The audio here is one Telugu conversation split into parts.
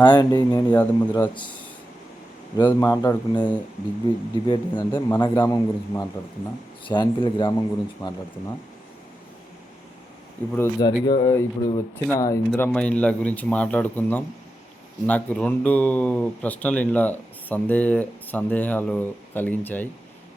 హాయ్ అండి నేను యాదవ్ ముదిరాజ్. ఈరోజు మాట్లాడుకునే బిగ్ డిబేట్ ఏంటంటే మన గ్రామం గురించి మాట్లాడుతున్నా శాన్పిల్ గ్రామం గురించి మాట్లాడుతున్నా. ఇప్పుడు జరిగే ఇప్పుడు వచ్చిన ఇందిరమ్మ ఇండ్ల గురించి మాట్లాడుకుందాం. నాకు రెండు ప్రశ్నలు ఇండ్ల సందేహ సందేహాలు కలిగించాయి.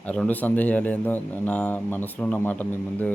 ఆ రెండు సందేహాలు ఏందో నా మనసులో ఉన్న మాట మీ ముందు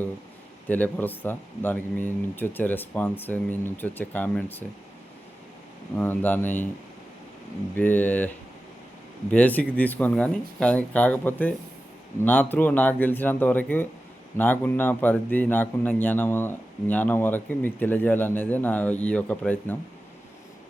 తెలియపరుస్తా. దానికి మీ నుంచి వచ్చే రెస్పాన్స్ మీ నుంచి వచ్చే కామెంట్స్ దాన్ని బే బేసిక్ తీసుకొని కానీ కాకపోతే నా త్రూ నాకు తెలిసినంత వరకు నాకున్న పరిధి నాకున్న జ్ఞానం జ్ఞానం వరకు మీకు తెలియజేయాలనేదే నా ఈ యొక్క ప్రయత్నం.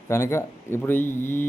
కనుక ఇప్పుడు ఈ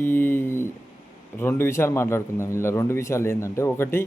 రెండు విషయాలు మాట్లాడుకుందాం. ఇలా రెండు విషయాలు ఏంటంటే ఒకటి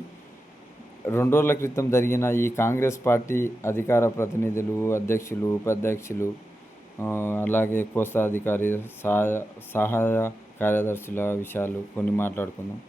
రెండు రోజుల క్రితం జరిగిన ఈ కాంగ్రెస్ పార్టీ అధికార ప్రతినిధులు అధ్యక్షులు ఉపాధ్యక్షులు అలాగే కోస్తాధికారి సహాయ సహాయ కార్యదర్శుల విషయాలు కొన్ని మాట్లాడుకుందాం.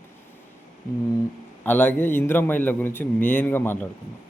అలాగే ఇంద్రమ్మ ఇళ్ళ గురించి మెయిన్గా మాట్లాడుకుందాం.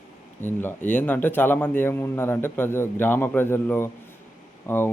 ఇంట్లో ఏంటంటే చాలామంది ఏమున్నారంటే ప్రజ గ్రామ ప్రజల్లో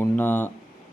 ఉన్న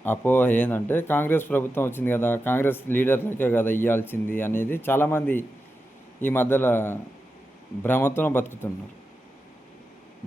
అపోహ ఏంటంటే కాంగ్రెస్ ప్రభుత్వం వచ్చింది కదా కాంగ్రెస్ లీడర్లకే కదా ఇవ్వాల్సింది అనేది చాలామంది ఈ మధ్యలో భ్రమతో బతుకుతున్నారు.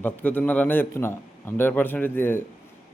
బతుకుతున్నారనే చెప్తున్నా. హండ్రెడ్ పర్సెంట్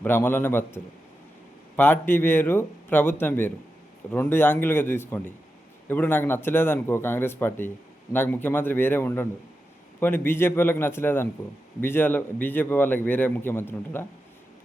భ్రమలోనే భక్తులు పార్టీ వేరు ప్రభుత్వం వేరు. రెండు యాంగిల్గా చూసుకోండి. ఇప్పుడు నాకు నచ్చలేదు అనుకో కాంగ్రెస్ పార్టీ నాకు ముఖ్యమంత్రి వేరే ఉండడు. పోనీ బీజేపీ వాళ్ళకి నచ్చలేదు అనుకో బీజే బీజేపీ వాళ్ళకి వేరే ముఖ్యమంత్రి ఉంటాడా?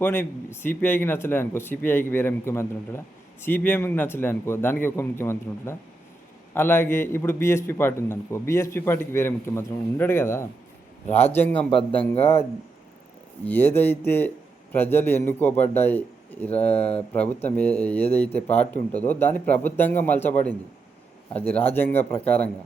పోనీ సిపిఐకి నచ్చలేదు అనుకో సిపిఐకి వేరే ముఖ్యమంత్రి ఉంటాడా? సిపిఎంకి నచ్చలేదు అనుకో దానికి ఒక ముఖ్యమంత్రి ఉంటాడా? అలాగే ఇప్పుడు బీఎస్పీ పార్టీ ఉందనుకో బీఎస్పీ పార్టీకి వేరే ముఖ్యమంత్రి ఉండడు కదా? రాజ్యాంగం బద్ధంగా ఏదైతే ప్రజలు ఎన్నుకోబడ్డ ప్రభుత్వం ఏ ఏదైతే పార్టీ ఉంటుందో దాని ప్రభుత్వంగా మలచబడింది. అది రాజ్యాంగ ప్రకారంగా.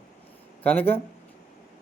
కనుక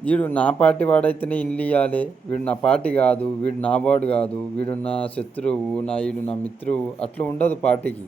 వీడు నా పార్టీ వాడైతేనే ఇల్లు ఇవ్వాలి వీడు నా పార్టీ కాదు వీడు నా వాడు కాదు వీడు నా శత్రువు నా వీడు నా మిత్రువు అట్లా ఉండదు పార్టీకి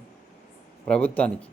ప్రభుత్వానికి.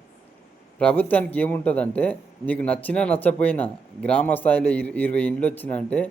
ప్రభుత్వానికి ఏముంటుందంటే నీకు నచ్చినా నచ్చపోయినా గ్రామ స్థాయిలో ఇరవై ఇండ్లు వచ్చినంటే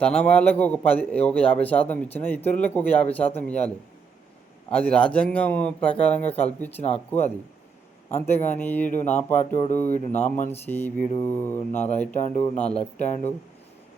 తన వాళ్ళకు ఒక పది ఒక యాభై శాతం ఇచ్చినా ఇతరులకు ఒక యాభై శాతం ఇవ్వాలి అది రాజ్యాంగం ప్రకారంగా కల్పించిన హక్కు అది. అంతేగాని వీడు నా పాటోడు వీడు నా మనిషి వీడు నా రైట్ హ్యాండు నా లెఫ్ట్ హ్యాండు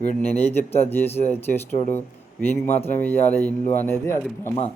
వీడు నేను ఏ చెప్తే చేసే చేస్తాడు వీనికి మాత్రమే ఇవ్వాలి ఇండ్లు అనేది అది భ్రమ.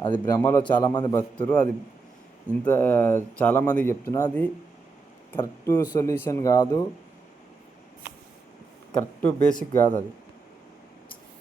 అది భ్రమలో చాలామంది బతుకుతారు అది ఇంత చాలామందికి చెప్తున్నా అది కరెక్ట్ సొల్యూషన్ కాదు కరెక్ట్ బేసిక్ కాదు అది.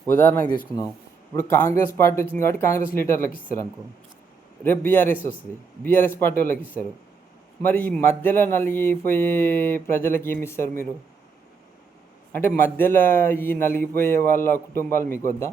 ఉదాహరణకు తీసుకుందాం. ఇప్పుడు కాంగ్రెస్ పార్టీ వచ్చింది కాబట్టి కాంగ్రెస్ లీడర్లకు ఇస్తారు అనుకో. రేపు బీఆర్ఎస్ వస్తుంది. బీఆర్ఎస్ పార్టీ వాళ్ళకి ఇస్తారు. మరి ఈ మధ్యలో నలిగిపోయే ప్రజలకు ఏమి ఇస్తారు మీరు? అంటే మధ్యలో ఈ నలిగిపోయే వాళ్ళ కుటుంబాలు మీకు వద్దా?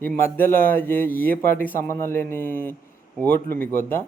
ఈ మధ్యలో ఏ ఏ పార్టీకి సంబంధం లేని ఓట్లు మీకు వద్దా?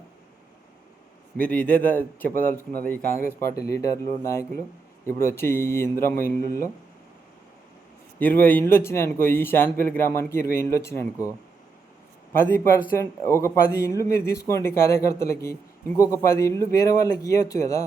మీరు ఇదే చెప్పదలుచుకున్నారు ఈ కాంగ్రెస్ పార్టీ లీడర్లు నాయకులు ఇప్పుడు వచ్చి ఈ ఇంద్రమ్మ ఇళ్ళల్లో ఇరవై ఇండ్లు వచ్చినాయి అనుకో ఈ శాన్పల్లి గ్రామానికి ఇరవై ఇండ్లు వచ్చినాయి అనుకో. పది పర్సెంట్ ఒక పది ఇండ్లు మీరు తీసుకోండి కార్యకర్తలకి ఇంకొక పది ఇండ్లు వేరే వాళ్ళకి ఇవ్వచ్చు కదా.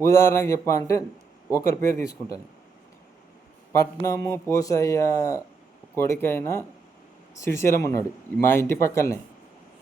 ఉదాహరణకు చెప్పాలంటే ఒకరి పేరు తీసుకుంటాను. పట్నము పోసయ్య కొడుకైన శ్రీశైలం ఉన్నాడు మా ఇంటి పక్కనే.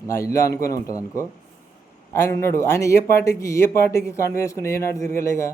నా ఇల్లు అనుకొని ఉంటుంది అనుకో. ఆయన ఉన్నాడు ఆయన ఏ పార్టీకి ఏ పార్టీకి కండు వేసుకుని ఏనాడు తిరగలేగా?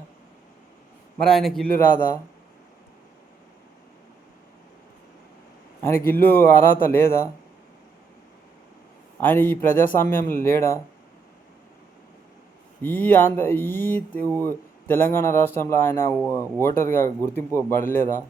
మరి ఆయనకి ఇల్లు రాదా? ఆయనకి ఇల్లు అర్హత లేదా? ఆయన ఈ ప్రజాస్వామ్యంలో లేడా? ఈ ఆంధ్ర ఈ తెలంగాణ రాష్ట్రంలో ఆయన ఓటర్గా గుర్తింపు పడలేదా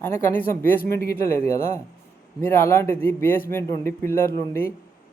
ఆయన కనీసం బేస్మెంట్కి ఇట్లా లేదు కదా? మీరు అలాంటిది బేస్మెంట్ ఉండి పిల్లర్లు ఉండి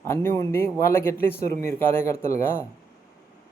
అన్నీ ఉండి వాళ్ళకి ఎట్లా ఇస్తారు మీరు కార్యకర్తలుగా?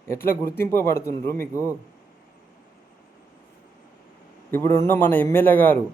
ఎట్లా గుర్తింపబడుతుండ్రు మీకు? ఇప్పుడున్న మన ఎమ్మెల్యే గారు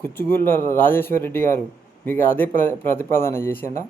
కుచ్చుగూళ్ళ రాజేశ్వర రెడ్డి గారు మీకు అదే ప్ర ప్రతిపాదన చేసిండా?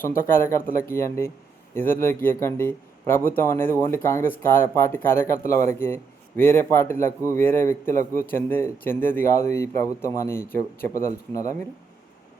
సొంత కార్యకర్తలకు ఇవ్వండి ఇతరులకు ఇవ్వకండి ప్రభుత్వం అనేది ఓన్లీ కాంగ్రెస్ పార్టీ కార్యకర్తల వరకే. వేరే పార్టీలకు వేరే వ్యక్తులకు చెందే చెందేది కాదు ఈ ప్రభుత్వం అని చెప్పదలుచుకున్నారా మీరు?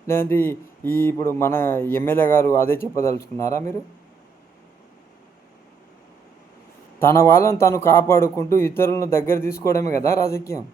లేదంటే ఈ ఇప్పుడు మన ఎమ్మెల్యే గారు అదే చెప్పదలుచుకున్నారా మీరు? తన వాళ్ళని తను కాపాడుకుంటూ ఇతరులను దగ్గర తీసుకోవడమే కదా రాజకీయం.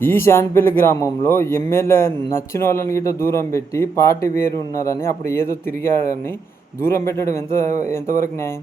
ఈ శాన్పల్లి గ్రామంలో ఎమ్మెల్యే నచ్చిన వాళ్ళని గిట్ట దూరం పెట్టి పార్టీ వేరు ఉన్నారని అప్పుడు ఏదో తిరిగారని దూరం పెట్టడం ఎంత ఎంతవరకు న్యాయం?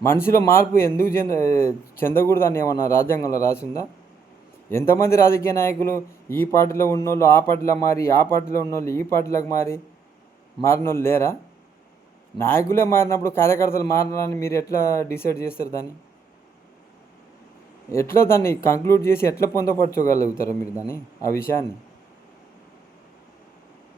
మనిషిలో మార్పు ఎందుకు చెంద చెందకూడదని ఏమన్నా రాజ్యాంగంలో రాసిందా? ఎంతమంది రాజకీయ నాయకులు ఈ పార్టీలో ఉన్నోళ్ళు ఆ పార్టీలో మారి ఆ పార్టీలో ఉన్నోళ్ళు ఈ పార్టీలకు మారి మారినోళ్ళు లేరా? నాయకులే మారినప్పుడు కార్యకర్తలు మారాలని మీరు ఎట్లా డిసైడ్ చేస్తారు దాన్ని? ఎట్లా దాన్ని కంక్లూడ్ చేసి ఎట్లా పొందపరచగలుగుతారు మీరు దాన్ని ఆ విషయాన్ని?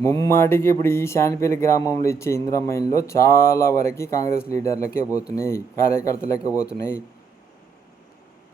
ముమ్మాటికి ఇప్పుడు ఈ శానిపల్లి గ్రామంలో ఇచ్చే ఇంద్రమైన్లో చాలా వరకు కాంగ్రెస్ లీడర్లకే పోతున్నాయి కార్యకర్తలకే పోతున్నాయి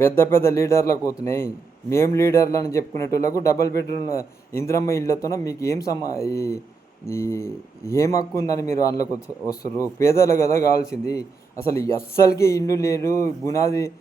పెద్ద పెద్ద లీడర్లకు పోతున్నాయి. మేము లీడర్లు అని చెప్పుకునేటోళ్ళకు డబల్ బెడ్రూమ్ ఇంద్రమ్మ ఇళ్ళతోనే మీకు ఏం సమా ఈ ఈ ఏం హక్కు ఉందని మీరు అందులోకి వస్తు- వస్తుర్రు? పేదలు కదా కావాల్సింది. అసలు అస్సలకే ఇల్లు లేదు గునాది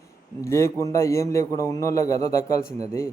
లేకుండా ఏం లేకుండా ఉన్నోళ్ళే కదా దక్కాల్సింది అది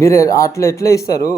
మీరు అట్లా ఎట్లా ఇస్తారు?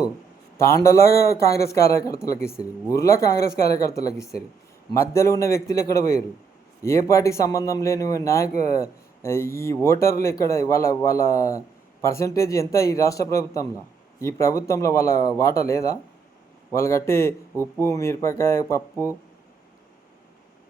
తాండలా కాంగ్రెస్ కార్యకర్తలకు ఇస్తారు. ఊర్లో కాంగ్రెస్ కార్యకర్తలకు ఇస్తారు. మధ్యలో ఉన్న వ్యక్తులు ఎక్కడ పోయారు? ఏ పార్టీకి సంబంధం లేని నాయకు ఈ ఓటర్లు ఎక్కడ వాళ్ళ వాళ్ళ పర్సంటేజ్ ఎంత ఈ రాష్ట్ర ప్రభుత్వంలో? ఈ ప్రభుత్వంలో వాళ్ళ వాటా లేదా? వాళ్ళు కట్టి ఉప్పు మిరపకాయ పప్పు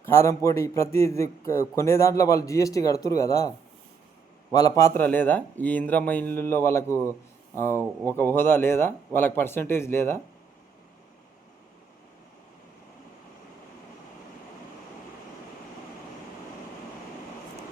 కారం పొడి ప్రతి కొనే దాంట్లో వాళ్ళు జిఎస్టీ కడుతురు కదా. వాళ్ళ పాత్ర లేదా? ఈ ఇంద్రమ్మ ఇళ్ళల్లో వాళ్ళకు ఒక హోదా లేదా? వాళ్ళకి పర్సంటేజ్ లేదా?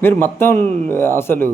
మీరు మొత్తం అసలు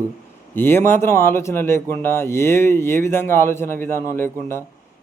ఏమాత్రం ఆలోచన లేకుండా ఏ ఏ విధంగా ఆలోచన విధానం లేకుండా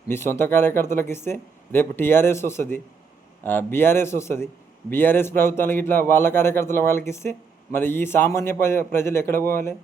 మీ సొంత కార్యకర్తలకు ఇస్తే రేపు టీఆర్ఎస్ వస్తుంది. బీఆర్ఎస్ వస్తుంది. బీఆర్ఎస్ ప్రభుత్వానికి ఇట్లా వాళ్ళ కార్యకర్తల వాళ్ళకి ఇస్తే మరి ఈ సామాన్య ప్రజలు ఎక్కడ పోవాలి?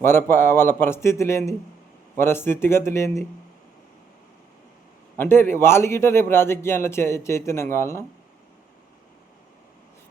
వాళ్ళ ప వాళ్ళ పరిస్థితులు ఏంది? వాళ్ళ స్థితిగతులు ఏంది? అంటే వాళ్ళ గిట్ట రేపు రాజకీయాల్లో చే చైతన్యం కావాలనా?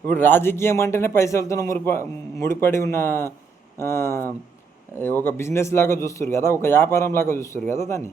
ఇప్పుడు రాజకీయం అంటేనే పైసలతో ముడిప ముడిపడి ఉన్న ఒక బిజినెస్ లాగా చూస్తారు కదా ఒక వ్యాపారం లాగా చూస్తారు కదా దాన్ని.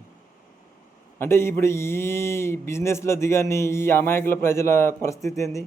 అంటే ఇప్పుడు ఈ బిజినెస్లో దిగని ఈ అమాయకుల ప్రజల పరిస్థితి ఏంది?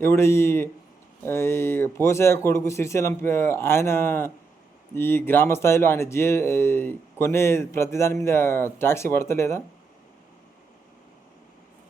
ఇప్పుడు ఈ ఈ కొడుకు శ్రీశైలం ఆయన ఈ గ్రామ స్థాయిలో ఆయన జే కొనే ప్రతిదాని మీద ట్యాక్స్ పడతలేదా?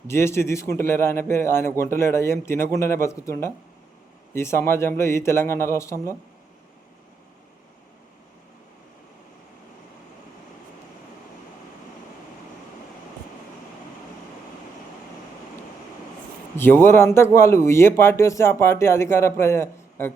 జిఎస్టీ తీసుకుంటలేరా? ఆయన పేరు ఆయన కొంటలేడా? ఏం తినకుండానే బతుకుతుండా? ఈ సమాజంలో ఈ తెలంగాణ రాష్ట్రంలో? ఎవరంతకు వాళ్ళు ఏ పార్టీ వస్తే ఆ పార్టీ అధికార ప్ర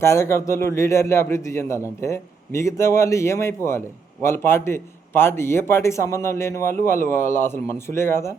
కార్యకర్తలు లీడర్లే అభివృద్ధి చెందాలంటే మిగతా వాళ్ళు ఏమైపోవాలి? వాళ్ళ పార్టీ పార్టీ ఏ పార్టీకి సంబంధం లేని వాళ్ళు వాళ్ళు వాళ్ళు అసలు మనుషులే కాదా?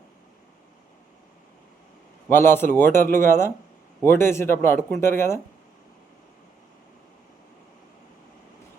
వాళ్ళు అసలు ఓటర్లు కాదా? ఓటేసేటప్పుడు అడుక్కుంటారు కదా?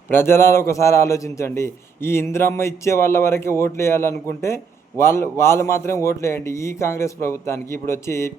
ప్రజలారా ఒకసారి ఆలోచించండి. ఈ ఇందిరమ్మ ఇచ్చే వాళ్ళ వరకే ఓట్లు వేయాలనుకుంటే వాళ్ళు వాళ్ళు మాత్రమే ఓట్లు వేయండి. ఈ కాంగ్రెస్ ప్రభుత్వానికి ఇప్పుడు వచ్చే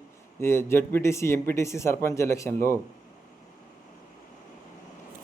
జడ్పీటీసీ ఎంపీటీసీ సర్పంచ్ ఎలక్షన్లో.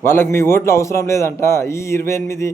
వాళ్ళకి మీ ఓట్లు అవసరం లేదంట. ఈ ఇరవై ఎనిమిది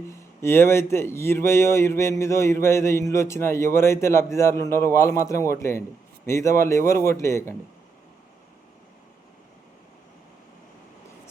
ఏవైతే ఇరవయో ఇరవై ఎనిమిదో ఇరవై ఐదో ఇండ్లు వచ్చినా ఎవరైతే లబ్ధిదారులు ఉన్నారో వాళ్ళు మాత్రమే ఓట్లు వేయండి. మిగతా వాళ్ళు ఎవరు ఓట్లు వేయకండి.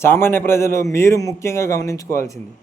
సామాన్య ప్రజలు మీరు ముఖ్యంగా గమనించుకోవాల్సింది.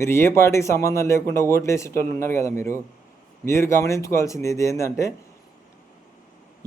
మీరు ఏ పార్టీకి సంబంధం లేకుండా ఓట్లు వేసేటోళ్ళు ఉన్నారు కదా మీరు. మీరు గమనించుకోవాల్సింది ఇది ఏంటంటే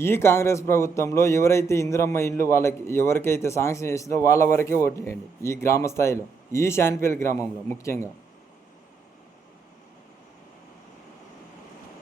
ఈ కాంగ్రెస్ ప్రభుత్వంలో ఎవరైతే ఇందిరమ్మ ఇల్లు వాళ్ళకి ఎవరికైతే శాంక్షన్ చేసిందో వాళ్ళ వరకే ఓటు వేయండి ఈ గ్రామ స్థాయిలో ఈ శాన్పేల్ గ్రామంలో ముఖ్యంగా.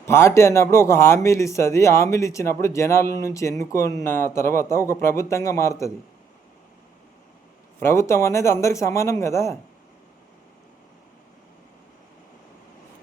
పార్టీ అన్నప్పుడు ఒక హామీలు ఇస్తుంది హామీలు ఇచ్చినప్పుడు జనాల నుంచి ఎన్నుకున్న తర్వాత ఒక ప్రభుత్వంగా మారుతుంది. ప్రభుత్వం అనేది అందరికి సమానం కదా.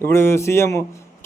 ఇప్పుడు సీఎం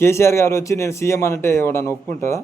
కేసీఆర్ గారు వచ్చి నేను సీఎం అంటే ఎవడన్నా ఒప్పుకుంటారా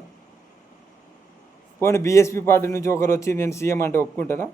పోనీ బీఎస్పీ పార్టీ నుంచి ఒకరు వచ్చి నేను సీఎం అంటే ఒప్పుకుంటారా?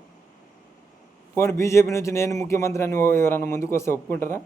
పోనీ బీజేపీ నుంచి నేను ముఖ్యమంత్రి అని ఎవరైనా ముందుకు వస్తే ఒప్పుకుంటారా?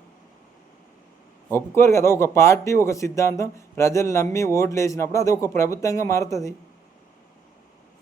ఒప్పుకోరు కదా ఒక పార్టీ ఒక సిద్ధాంతం ప్రజలు నమ్మి ఓట్లు వేసినప్పుడు అది ఒక ప్రభుత్వంగా మారుతుంది.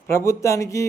ప్రభుత్వానికి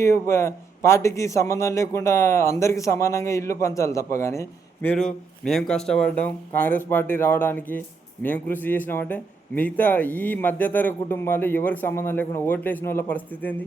పార్టీకి సంబంధం లేకుండా అందరికీ సమానంగా ఇల్లు పంచాలి తప్ప కానీ మీరు మేము కష్టపడడం కాంగ్రెస్ పార్టీ రావడానికి మేము కృషి చేసినామంటే మిగతా ఈ మధ్యతర కుటుంబాలు ఎవరికి సంబంధం లేకుండా ఓట్లు వేసిన వాళ్ళ పరిస్థితి ఏంది?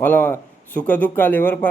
వాళ్ళ సుఖ దుఃఖాలు ఎవరు ప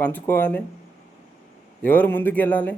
పంచుకోవాలి? ఎవరు ముందుకు వెళ్ళాలి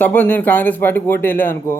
సపోజ్ నేను కాంగ్రెస్ పార్టీకి ఓటు వెళ్ళాను అనుకో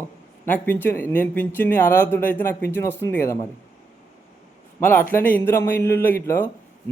నాకు పింఛన్ నేను పింఛన్ని అర్హతుడు అయితే నాకు పింఛన్ వస్తుంది కదా మరి. మళ్ళీ అట్లనే ఇందిరమ్మ ఇల్లుల్లో ఇట్లా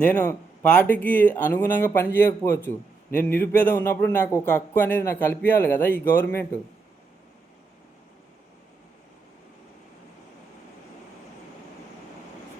నేను పార్టీకి అనుగుణంగా పని చేయకపోవచ్చు. నేను నిరుపేద ఉన్నప్పుడు నాకు ఒక హక్కు అనేది నాకు కల్పించాలి కదా ఈ గవర్నమెంట్.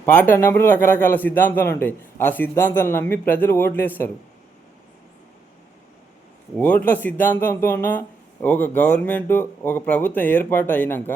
పాట అన్నప్పుడు రకరకాల సిద్ధాంతాలు ఉంటాయి. ఆ సిద్ధాంతాలు నమ్మి ప్రజలు ఓట్లు వేస్తారు ఓట్ల సిద్ధాంతంతో ఉన్న ఒక గవర్నమెంట్ ఒక ప్రభుత్వం ఏర్పాటు అయినాక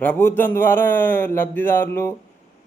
ప్రభుత్వం ద్వారా లబ్ధిదారులు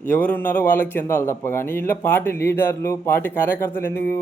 ఎవరు ఉన్నారో వాళ్ళకి చెందాలి తప్ప. కానీ ఇంట్లో పార్టీ లీడర్లు పార్టీ కార్యకర్తలు ఎందుకు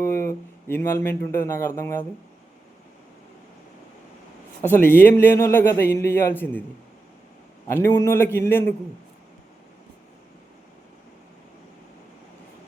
ఇన్వాల్వ్మెంట్ ఉంటుంది నాకు అర్థం కాదు. అసలు ఏం లేని వాళ్ళకి కదా ఇల్లు ఇవ్వాల్సింది ఇది. అన్నీ ఉన్న వాళ్ళకి ఇల్లు ఎందుకు?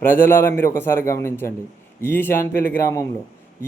ప్రజలారా మీరు ఒకసారి గమనించండి. ఈ శాన్పల్లి గ్రామంలో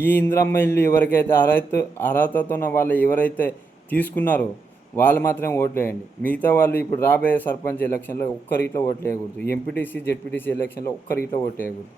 ఈ ఇంద్రమ్మ ఇల్లు ఎవరికైతే అర్హత అర్హతతో ఉన్న వాళ్ళు ఎవరైతే తీసుకున్నారో వాళ్ళు మాత్రం ఓట్లు వేయండి మిగతా వాళ్ళు ఇప్పుడు రాబోయే సర్పంచ్ ఎలక్షన్లో ఒక్కరిట్లో ఓట్లు వేయకూడదు ఎంపీటీసీ జెడ్పీటీసీ ఎలక్షన్లో ఒక్కరిట్లో ఓట్లు వేయకూడదు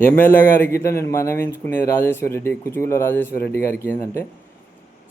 ఎమ్మెల్యే గారికి ఇట్లా నేను మనవించుకునేది రాజేశ్వర రెడ్డి కుచుగుల రాజేశ్వర రెడ్డి గారికి ఏంటంటే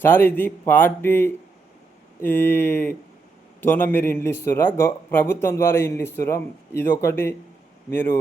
సార్ ఇది పార్టీ ఈ తోన మీరు ఇండ్లు ఇస్తురా ప్రభుత్వం ద్వారా ఇండ్లు ఇస్తురా ఇది ఒకటి మీరు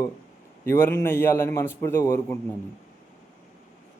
ఎవరన్నా ఇవ్వాలని మనస్ఫూర్తిగా కోరుకుంటున్నాను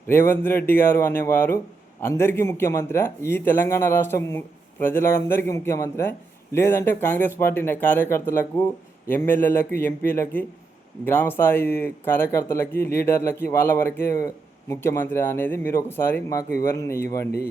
రేవంత్ రెడ్డి గారు అనేవారు అందరికీ ముఖ్యమంత్రి ఈ తెలంగాణ రాష్ట్ర ప్రజలందరికీ ముఖ్యమంత్రి లేదంటే కాంగ్రెస్ పార్టీ కార్యకర్తలకు ఎమ్మెల్యేలకు ఎంపీలకి గ్రామ స్థాయి కార్యకర్తలకి లీడర్లకి వాళ్ళ వరకే ముఖ్యమంత్రి అనేది మీరు ఒకసారి మాకు వివరణ ఇవ్వండి.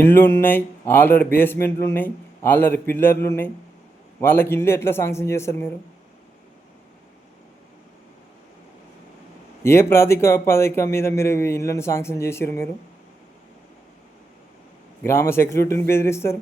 ఇళ్ళు ఉన్నాయి ఆల్రెడీ బేస్మెంట్లు ఉన్నాయి ఆల్రెడీ పిల్లర్లు ఉన్నాయి వాళ్ళకి ఇల్లు ఎట్లా శాంక్షన్ చేస్తారు మీరు? ఏ ప్రాతిపదిక మీద మీరు ఈ ఇళ్ళని శాంక్షన్ చేసారు మీరు? గ్రామ సెక్యూరిటీని బెదిరిస్తారు?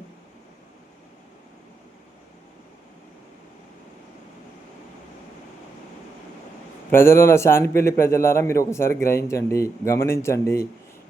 ప్రజల శానిపల్లి ప్రజలారా మీరు ఒకసారి గ్రహించండి గమనించండి.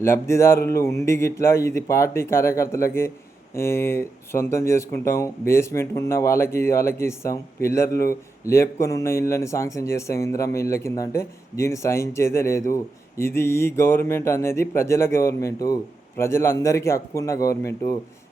లబ్ధిదారులు ఉండి గిట్లా ఇది పార్టీ కార్యకర్తలకి సొంతం చేసుకుంటాం బేస్మెంట్ ఉన్న వాళ్ళకి వాళ్ళకి ఇస్తాం. పిల్లర్లు లేపుకొని ఉన్న ఇళ్ళని శాంక్షన్ చేస్తాం ఇందిరమ్మ ఇళ్ళ కింద అంటే దీన్ని సహించేదే లేదు. ఇది ఈ గవర్నమెంట్ అనేది ప్రజల గవర్నమెంటు ప్రజలందరికీ హక్కున్న గవర్నమెంటు.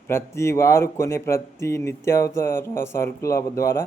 ప్రతి వారు కొనే ప్రతి నిత్యావసర సరుకుల ద్వారా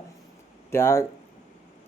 ట్యా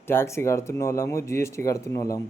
ట్యాక్సీ కడుతున్న వాళ్ళము జిఎస్టీ కడుతున్న వాళ్ళము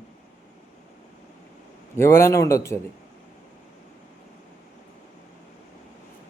ఎవరైనా ఉండొచ్చు అది.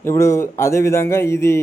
ఇప్పుడు అదేవిధంగా ఇది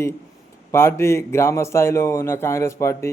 పార్టీ గ్రామ స్థాయిలో ఉన్న కాంగ్రెస్ పార్టీ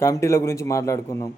కమిటీల గురించి మాట్లాడుకున్నాం.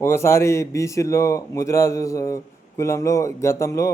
ఒకసారి బీసీలో ముదిరాజు కులంలో గతంలో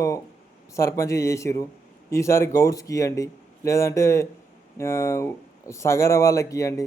సర్పంచ్ చేసిరు ఈసారి గౌడ్స్కి ఇవ్వండి లేదంటే సగర వాళ్ళకి ఇవ్వండి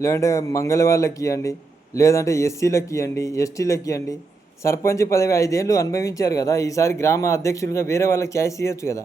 లేదంటే మంగళ వాళ్ళకి ఇవ్వండి లేదంటే ఎస్సీలకి ఇవ్వండి ఎస్టీలకి ఇవ్వండి సర్పంచ్ పదవి ఐదేళ్ళు అనుభవించారు కదా. ఈసారి గ్రామ అధ్యక్షులుగా వేరే వాళ్ళకి ఛాయిస్ ఇవ్వచ్చు కదా.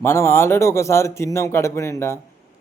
మనం ఆల్రెడీ ఒకసారి తిన్నాం కడుపు నిండా.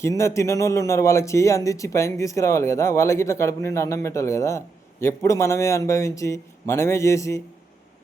కింద తిననోళ్ళు ఉన్నారు వాళ్ళకి చెయ్యి అందించి పైకి తీసుకురావాలి కదా. వాళ్ళకి ఇట్లా కడుపు నిండా అన్నం పెట్టాలి కదా. ఎప్పుడు మనమే అనుభవించి మనమే చేసి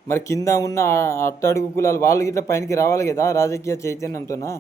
మరి కింద ఉన్న అట్టడుగు కులాలు వాళ్ళు ఇట్లా పైనకి రావాలి కదా రాజకీయ చైతన్యంతోనా?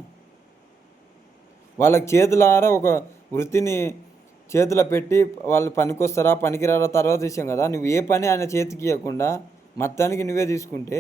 వాళ్ళకి చేతులారా ఒక వృత్తిని చేతిలో పెట్టి వాళ్ళు పనికొస్తారా పనికిరారా తర్వాత విషయం కదా. నువ్వు ఏ పని ఆయన చేతికి ఇవ్వకుండా మొత్తానికి నువ్వే తీసుకుంటే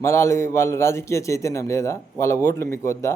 మరి వాళ్ళు వాళ్ళ రాజకీయ చైతన్యం లేదా? వాళ్ళ ఓట్లు మీకు వద్దా?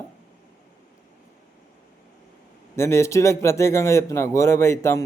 నేను ఎస్టీలకు ప్రత్యేకంగా చెప్తున్నా గోరబాయి తమ్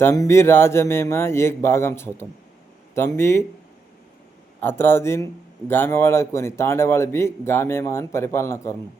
తంబి రాజమేమ ఏక్ భాగం చదువుతాం తంబి अतरा गामे वाला कोनी तांडे वाला भी गामे मान परिपालना करना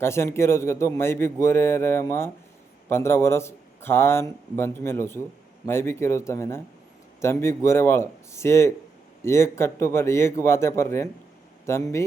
कशन के रोज का तो मैं भी गोरे मा पंद्रह वर्ष खान बंच में लोसु मैं भी के रोज तमें ना तम भी गोरे वाला से एक कट्टू पर एक बातें पर रेन तम भी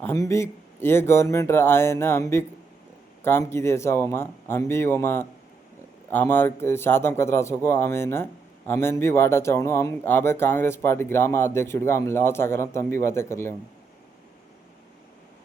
हम भी एक गवर्नमेंट आए ना, हम भी काम की दे ऐसा वमा, हम भी वमा हमार शातम कतरा सको हमें ना अमेन भी वाटा चाहूँ हम आबे कांग्रेस पार्टी ग्राम अध्यक्षుడిగా हम ला सागरम तंबी बातें कर ले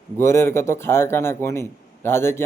गोरेरकतो खाया खाना कोणी राजकीय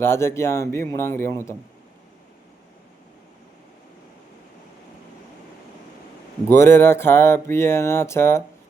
राजकीय भी मुणांग रेवणू तम। गोरेरा खाया पिएना छ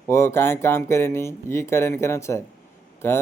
वो कांई काम करे नहीं ये करे नहीं करना छ का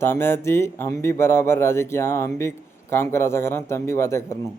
तमेती हम भी बराबर राजकीय हम भी काम करायचा करा तम भी बातें करनु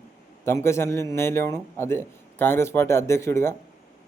తమ కసన్ नहीं లేవను అదే కాంగ్రెస్ పార్టీ అధ్యక్షుడిగా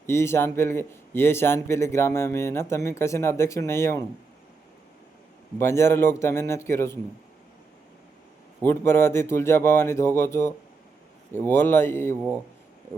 ఈ శాన్పల్లి ఏ శాన్పల్లి గ్రామమైనా తమ్మి కసిన అధ్యక్షుడు नहीं అవును बंजारा लोग तमिळनाथ के रसून ऊट परवाती तुळजा भावानी धोकोचो ओला वो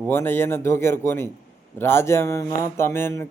ओन येन धोकेर कोणी राज्यमा तमेन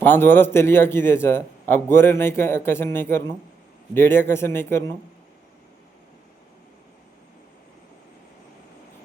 पाँच वर्ष तेलिया की दे छ अब गोरे नहीं क- कसन नहीं करनो डेढ़िया कसन नहीं करनो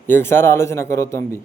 एक सार आलोचना करो तुम भी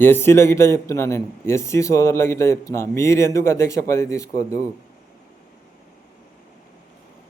ఎస్సీలకు ఇట్లా చెప్తున్నా నేను ఎస్సీ సోదరులకు ఇట్లా చెప్తున్నా మీరు ఎందుకు అధ్యక్ష పదవి తీసుకోవద్దు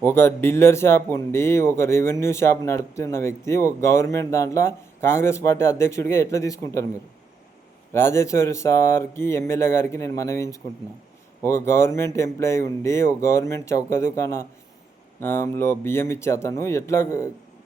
ఒక డీలర్ షాప్ ఉండి ఒక రెవెన్యూ షాప్ నడుపుతున్న వ్యక్తి ఒక గవర్నమెంట్ దాంట్లో కాంగ్రెస్ పార్టీ అధ్యక్షుడిగా ఎట్లా తీసుకుంటారు మీరు? రాజేశ్వరి సార్కి ఎమ్మెల్యే గారికి నేను మనవించుకుంటున్నాను ఒక గవర్నమెంట్ ఎంప్లాయీ ఉండి ఒక గవర్నమెంట్ చౌక దుకాణంలో బియ్యం ఇచ్చే అతను ఎట్లా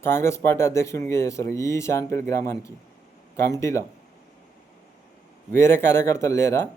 కాంగ్రెస్ పార్టీ అధ్యక్షుడిగా చేస్తారు ఈ షాన్పల్లి గ్రామానికి కమిటీలో? వేరే కార్యకర్తలు లేరా?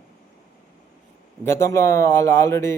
గతంలో వాళ్ళు ఆల్రెడీ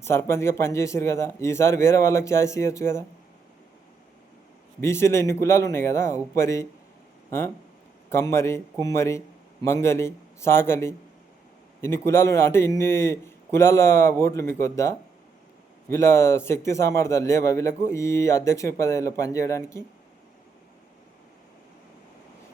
సర్పంచ్గా పనిచేసారు కదా. ఈసారి వేరే వాళ్ళకి ఛాయిస్ ఇవ్వచ్చు కదా. బీసీలో ఎన్ని కులాలు ఉన్నాయి కదా? ఉప్పరి కమ్మరి కుమ్మరి మంగలి సాకలి ఇన్ని కులాలు ఉన్నాయి. అంటే ఇన్ని కులాల ఓట్లు మీకు వద్దా? వీళ్ళ శక్తి సామర్థ్యాలు లేవా వీళ్ళకు? ఈ అధ్యక్ష పదవిలో పనిచేయడానికి?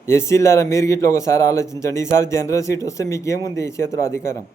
ఎస్సీలారా మీరు గిట్లా ఒకసారి ఆలోచించండి. ఈసారి జనరల్ సీట్ వస్తే మీకేముంది ఈ చేతిలో అధికారం?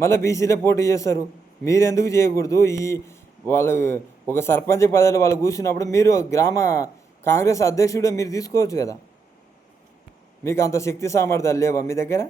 మళ్ళీ బీసీలో పోటీ చేస్తారు. మీరెందుకు చేయకూడదు? ఈ వాళ్ళు ఒక సర్పంచ్ పదవిలో వాళ్ళు కూర్చున్నప్పుడు మీరు గ్రామ కాంగ్రెస్ అధ్యక్షుడు మీరు తీసుకోవచ్చు కదా? మీకు అంత శక్తి సామర్థ్యాలు లేవా మీ దగ్గర?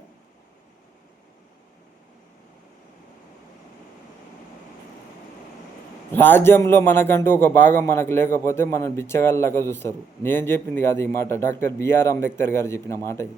రాజ్యంలో మనకంటూ ఒక భాగం మనకు లేకపోతే మనం బిచ్చగాళ్ళలాగా చూస్తారు. నేను చెప్పింది కాదు ఈ మాట. డాక్టర్ బిఆర్ అంబేద్కర్ గారు చెప్పిన మాట ఇది.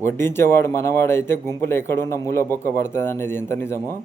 వడ్డించేవాడు మనవాడైతే గుంపులో ఎక్కడున్న మూల బొక్క పడుతుంది అనేది ఎంత నిజమో?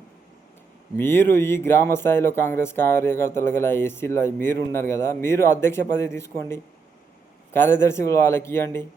మీరు ఈ గ్రామ స్థాయిలో కాంగ్రెస్ కార్యకర్తలు గల ఎస్సీలో మీరు ఉన్నారు కదా మీరు అధ్యక్ష పదవి తీసుకోండి. కార్యదర్శులు వాళ్ళకి ఇవ్వండి.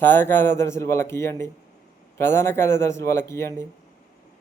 సహాయ కార్యదర్శులు వాళ్ళకి ఇవ్వండి. ప్రధాన కార్యదర్శులు వాళ్ళకి ఇవ్వండి.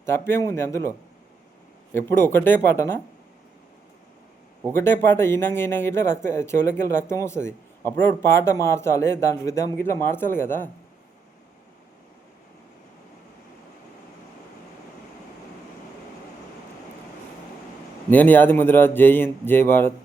తప్పేముంది అందులో? ఎప్పుడు ఒకటే పాటనా? ఒకటే పాట ఈనంగా ఈనంగ ఇట్లా రక్త చెవులకి వెళ్ళి రక్తం వస్తుంది. అప్పుడప్పుడు పాట మార్చాలి దాని హృదయం ఇట్లా మార్చాలి కదా. నేను యాది ముదిరాజ్ జై హింద్ జై భారత్.